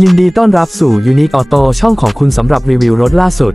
ยินดีต้อนรับสู่ Unique Auto ช่องของคุณสำหรับรีวิวรถล่าสุด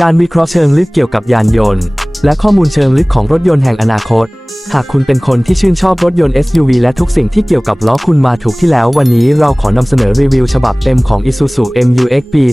การวิเคราะห์เชิงลึกเกี่ยวกับยานยนต์ และข้อมูลเชิงลึกของรถยนต์แห่งอนาคต หากคุณเป็นคนที่ชื่นชอบรถยนต์ SUV และทุกสิ่งที่เกี่ยวกับล้อคุณมาถูกที่แล้ว วันนี้เราขอนำเสนอรีวิวฉบับเต็มของ Isuzu MU-X ปี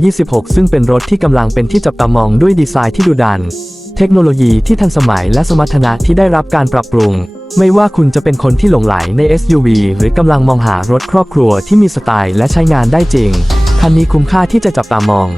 2026 ซึ่งเป็นรถที่กำลังเป็นที่จับตามองด้วยดีไซน์ที่ดุดัน เทคโนโลยีที่ทันสมัยและสมรรถนะที่ได้รับการปรับปรุง ไม่ว่าคุณจะเป็นคนที่หลงไหลใน SUV หรือกำลังมองหารถครอบครัวที่มีสไตล์และใช้งานได้จริง คันนี้คุ้มค่าที่จะจับตามอง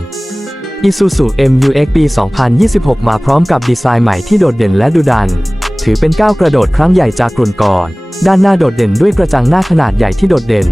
Isuzu MU-X ปี 2026 มาพร้อมกับดีไซน์ใหม่ที่โดดเด่นและดุดัน ถือเป็นก้าวกระโดดครั้งใหญ่จากกลุ่นก่อน ด้านหน้าโดดเด่นด้วยกระจังหน้าขนาดใหญ่ที่โดดเด่น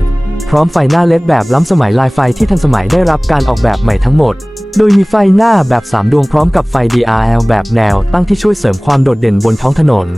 พร้อมไฟหน้าเลดแบบล้ำสมัยลายไฟที่ทันสมัยได้รับการออกแบบใหม่ทั้งหมด โดยมีไฟหน้าแบบ 3 ดวงพร้อมกับไฟ DRL แบบแนวตั้งที่ช่วยเสริมความโดดเด่นบนท้องถนน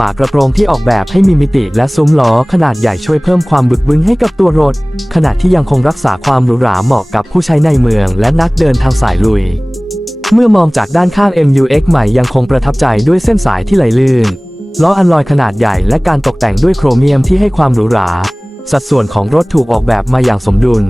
ฝากระโปรงที่ออกแบบให้มีมิติและซุ้มล้อขนาดใหญ่ช่วยเพิ่มความบึกบึนให้กับตัวรถ ขณะที่ยังคงรักษาความหรูหราเหมาะกับผู้ใช้ในเมืองและนักเดินทางสายลุย เมื่อมองจากด้านข้าง MUX ใหม่ยังคงประทับใจด้วยเส้นสายที่ไหลลื่น ล้ออันลอยขนาดใหญ่และการตกแต่งด้วยโครเมียมที่ให้ความหรูหรา สัดส่วนของรถถูกออกแบบมาอย่างสมดุล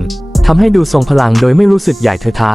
ทำให้ดูทรงพลังโดยไม่รู้สึกใหญ่เทอะทะ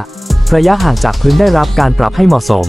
ระยะห่างจากพื้นได้รับการปรับให้เหมาะสม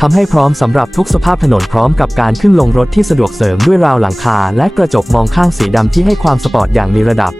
ทำให้พร้อมสำหรับทุกสภาพถนนพร้อมกับการขึ้นลงรถที่สะดวกเสริมด้วยราวหลังคา และกระจกมองข้างสีดำที่ให้ความสปอร์ตอย่างมีระดับ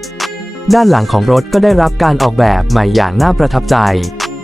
ด้านหลังของรถก็ได้รับการออกแบบใหม่อย่างน่าประทับใจ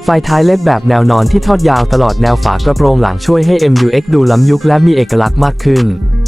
ไฟท้ายเล็ดแบบแนวนอนที่ทอดยาวตลอดแนวฝากระโปรงหลังช่วยให้ MUX ดูล้ำยุคและมีเอกลักษณ์มากขึ้น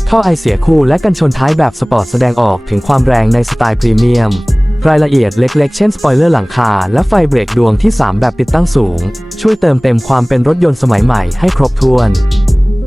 ท่อไอเสียคู่และกันชนท้ายแบบสปอร์ตแสดงออกถึงความแรงในสไตล์พรีเมียม รายละเอียดเล็กๆ เช่นสปอยเลอร์หลังคา และไฟเบรกดวงที่ 3 แบบติดตั้งสูง ช่วยเติมเต็มความเป็นรถยนต์สมัยใหม่ให้ครบถ้วน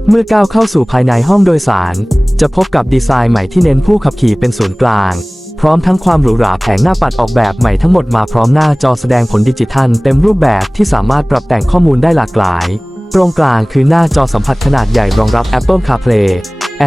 เมื่อก้าวเข้าสู่ภายในห้องโดยสาร จะพบกับดีไซน์ใหม่ที่เน้นผู้ขับขี่เป็นศูนย์กลาง พร้อมทั้งความหรูหราแผงหน้าปัดออกแบบใหม่ทั้งหมดมาพร้อมหน้าจอแสดงผลดิจิทัล เต็มรูปแบบที่สามารถปรับแต่งข้อมูลได้หลากหลาย ตรงกลางคือหน้าจอสัมผัสขนาดใหญ่รองรับ Apple CarPlay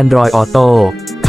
Android Auto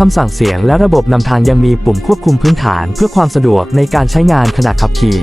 คำสั่งเสียงและระบบนำทางยังมีปุ่มควบคุมพื้นฐานเพื่อความสะดวกในการใช้งานขณะขับขี่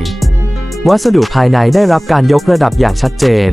วัสดุภายในได้รับการยกระดับอย่างชัดเจน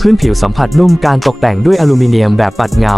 พื้นผิวสัมผัสนุ่มการตกแต่งด้วยอลูมิเนียมแบบปัดเงา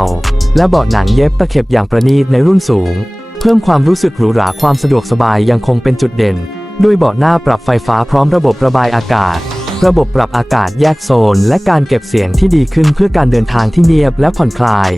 และเบาะหนังเย็บตะเข็บอย่างประณีตในรุ่นสูง เพิ่มความรู้สึกหรูหราความสะดวกสบายยังคงเป็นจุดเด่น ด้วยเบาะหน้าปรับไฟฟ้าพร้อมระบบระบายอากาศ ระบบปรับอากาศแยกโซน และการเก็บเสียงที่ดีขึ้นเพื่อการเดินทางที่เงียบและผ่อนคลาย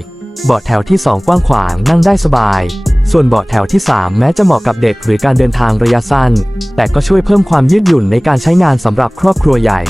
เบาะแถวที่ 2 กว้างขวางนั่งได้สบาย ส่วนเบาะแถวที่ 3 แม้จะเหมาะกับเด็กหรือการเดินทางระยะสั้น แต่ก็ช่วยเพิ่มความยืดหยุ่นในการใช้งานสำหรับครอบครัวใหญ่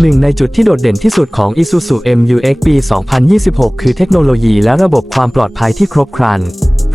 หนึ่งในจุดที่โดดเด่นที่สุดของ Isuzu MU-X ปี 2026 คือเทคโนโลยีและระบบความปลอดภัยที่ครบครัน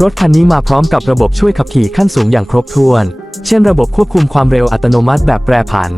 รถคันนี้มาพร้อมกับระบบช่วยขับขี่ขั้นสูงอย่างครบถ้วน เช่นระบบควบคุมความเร็วอัตโนมัติแบบแปรผัน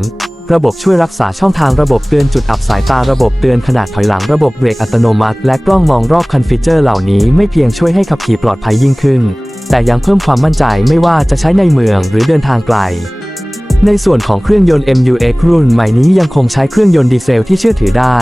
ระบบช่วยรักษาช่องทางระบบเตือนจุดอับสายตาระบบเตือนขนาดถอยหลังระบบเบรกอัตโนมัติ และกล้องมองรอบคันฟีเจอร์เหล่านี้ไม่เพียงช่วยให้ขับขี่ปลอดภัยยิ่งขึ้น แต่ยังเพิ่มความมั่นใจไม่ว่าจะใช้ในเมืองหรือเดินทางไกล ในส่วนของเครื่องยนต์ MU-X รุ่นใหม่นี้ยังคงใช้เครื่องยนต์ดีเซลที่เชื่อถือได้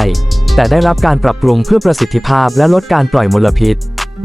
แต่ได้รับการปรับปรุงเพื่อประสิทธิภาพและลดการปล่อยมลพิษ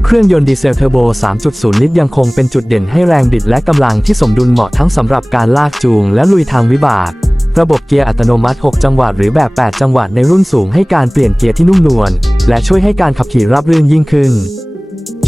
เครื่องยนต์ดีเซลเทอร์โบ 3.0 ลิตรยังคงเป็นจุดเด่นให้แรงบิดและกำลังที่สมดุลเหมาะทั้งสำหรับการลากจูงและลุยทางวิบาก ระบบเกียร์อัตโนมัติ 6 จังหวะหรือแบบ 8 จังหวะในรุ่นสูงให้การเปลี่ยนเกียร์ที่นุ่มนวล และช่วยให้การขับขี่ราบรื่นยิ่งขึ้น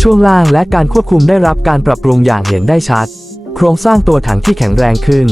ช่วงล่างและการควบคุมได้รับการปรับปรุงอย่างเห็นได้ชัด โครงสร้างตัวถังที่แข็งแรงขึ้น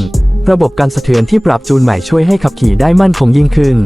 ระบบการสะเทือนที่ปรับจูนใหม่ช่วยให้ขับขี่ได้มั่นคงยิ่งขึ้น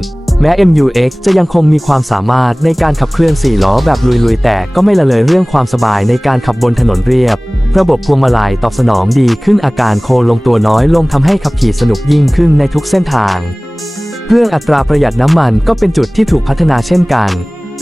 แม้ MUX จะยังคงมีความสามารถในการขับเคลื่อน4ล้อแบบลุยๆ แต่ก็ไม่ละเลยเรื่องความสบายในการขับบนถนนเรียบ ระบบพวงมาลัยตอบสนองดีขึ้นอาการโคลงตัวน้อยลงทำให้ขับขี่สนุกยิ่งขึ้นในทุกเส้นทาง เรื่องอัตราประหยัดน้ำมันก็เป็นจุดที่ถูกพัฒนาเช่นกัน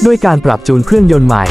ด้วยการปรับจูนเครื่องยนต์ใหม่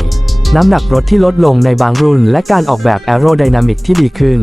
น้ำหนักรถที่ลดลงในบางรุ่น และการออกแบบแอโรไดนามิกที่ดีขึ้น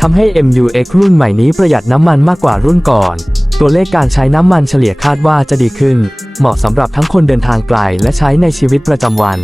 ทำให้ MUX รุ่นใหม่นี้ประหยัดน้ำมันมากกว่ารุ่นก่อน ตัวเลขการใช้น้ำมันเฉลี่ยคาดว่าจะดีขึ้น เหมาะสำหรับทั้งคนเดินทางไกลและใช้ในชีวิตประจำวัน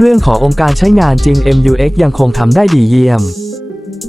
เรื่องขององค์การใช้งานจริง MUX ยังคงทำได้ดีเยี่ยม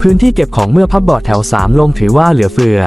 พื้นที่เก็บของเมื่อพับเบาะแถว 3 ลงถือว่าเหลือเฟือ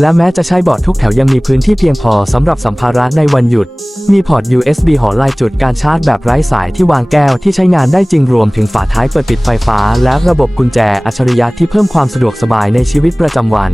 และแม้จะใช้เบาะทุกแถวยังมีพื้นที่เพียงพอสำหรับสัมภาระในวันหยุด มีพอร์ต USB หอลายจุดการชาร์จแบบไร้สายที่วางแก้วที่ใช้งานได้จริงรวมถึงฝาท้ายเปิดปิดไฟฟ้า และระบบกุญแจอัจฉริยะที่เพิ่มความสะดวกสบายในชีวิตประจำวัน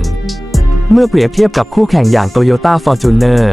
เมื่อเปรียบเทียบกับคู่แข่งอย่าง Toyota Fortuner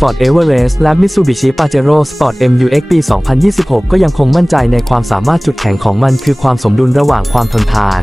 Ford Everest และ Mitsubishi Pajero Sport MU-X ปี 2026 ก็ยังคงมั่นใจในความสามารถจุดแข็งของมันคือความสมดุลระหว่างความทนทาน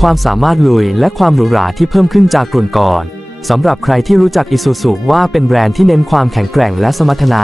ความสามารถลุยและความหรูหราที่เพิ่มขึ้นจากกลุ่นก่อนสำหรับใครที่รู้จัก Isuzu ว่าเป็นแบรนด์ที่เน้นความแข็งแกร่งและสมรรถนะ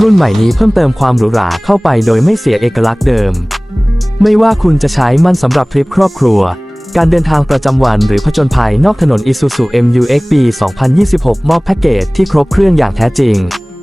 รุ่นใหม่นี้เพิ่มเติมความหรูหราเข้าไปโดยไม่เสียเอกลักษณ์เดิม ไม่ว่าคุณจะใช้มันสำหรับทริปครอบครัว การเดินทางประจำวันหรือผจญภัยนอกถนน Isuzu MU-X ปี 2026 มอบแพ็กเกจที่ครบเครื่องอย่างแท้จริง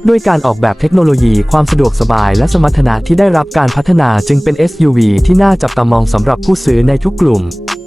ด้วยการออกแบบเทคโนโลยีความสะดวกสบายและสมรรถนะที่ได้รับการพัฒนาจึงเป็น SUV ที่น่าจับตามองสำหรับผู้ซื้อในทุกกลุ่ม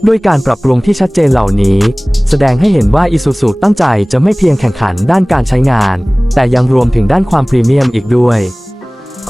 ด้วยการปรับปรุงที่ชัดเจนเหล่านี้ แสดงให้เห็นว่า Isuzu ตั้งใจจะไม่เพียงแข่งขันด้านการใช้งาน แต่ยังรวมถึงด้านความพรีเมียมอีกด้วย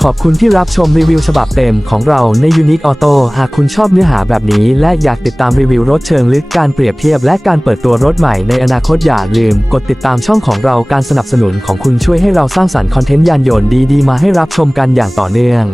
ขอบคุณที่รับชมรีวิวฉบับเต็มของเราใน Unique Auto หากคุณชอบเนื้อหาแบบนี้ และอยากติดตามรีวิวรถเชิงลึกการเปรียบเทียบและการเปิดตัวรถใหม่ในอนาคตอย่าลืม กดติดตามช่องของเราการสนับสนุนของคุณช่วยให้เราสร้างสรรค์คอนเทนต์ยานยนต์ดีๆ มาให้รับชมกันอย่างต่อเนื่อง